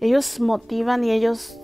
ellos motivan y ellos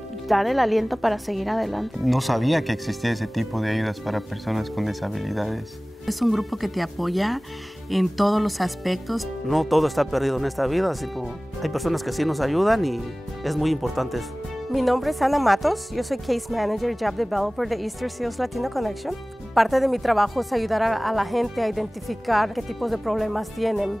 dan el aliento para seguir adelante. No sabía que existía ese tipo de ayudas para personas con disabilidades. Es un grupo que te apoya en todos los aspectos. No todo está perdido en esta vida, sino hay personas que sí nos ayudan y es muy importante eso. Mi nombre es Ana Matos, yo soy Case Manager, Job Developer de Easter Seals Latino Connection. Parte de mi trabajo es ayudar a, a la gente a identificar qué tipos de problemas tienen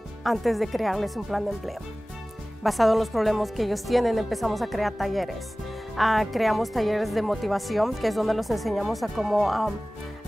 antes de crearles un plan de empleo. Basado en los problemas que ellos tienen, empezamos a crear talleres. Uh, creamos talleres de motivación, que es donde los enseñamos a cómo um,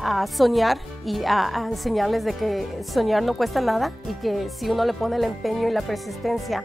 a soñar y a, a, enseñarles de que soñar no cuesta nada y que si uno le pone el empeño y la persistencia,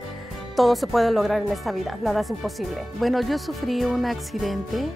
todo se puede lograr en esta vida, nada es imposible. Bueno, yo sufrí un accidente.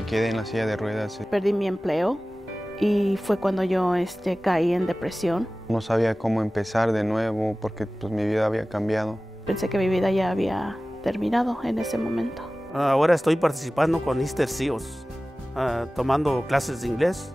Y quedé en la silla de ruedas. Perdí mi empleo y fue cuando yo este, caí en depresión. No sabía cómo empezar de nuevo porque pues, mi vida había cambiado. Pensé que mi vida ya había terminado en ese momento. Ahora estoy participando con Easter Seals, uh, tomando clases de inglés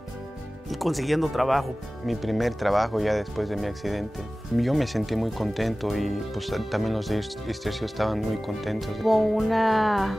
y consiguiendo trabajo. Mi primer trabajo ya después de mi accidente. Yo me sentí muy contento y pues también los de Easter Seals estaban muy contentos. Hubo una,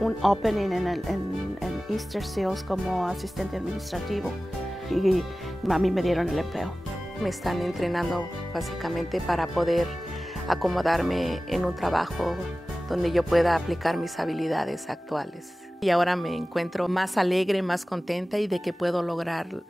un opening en, el, en, en Easter Seals como asistente administrativo y a mí me dieron el empleo. Me están entrenando básicamente para poder acomodarme en un trabajo donde yo pueda aplicar mis habilidades actuales. Y ahora me encuentro más alegre, más contenta y de que puedo lograr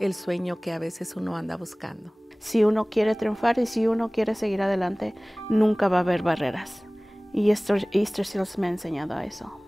el sueño que a veces uno anda buscando. Si uno quiere triunfar y si uno quiere seguir adelante, nunca va a haber barreras. Y Easter, Easter Seals me ha enseñado a eso.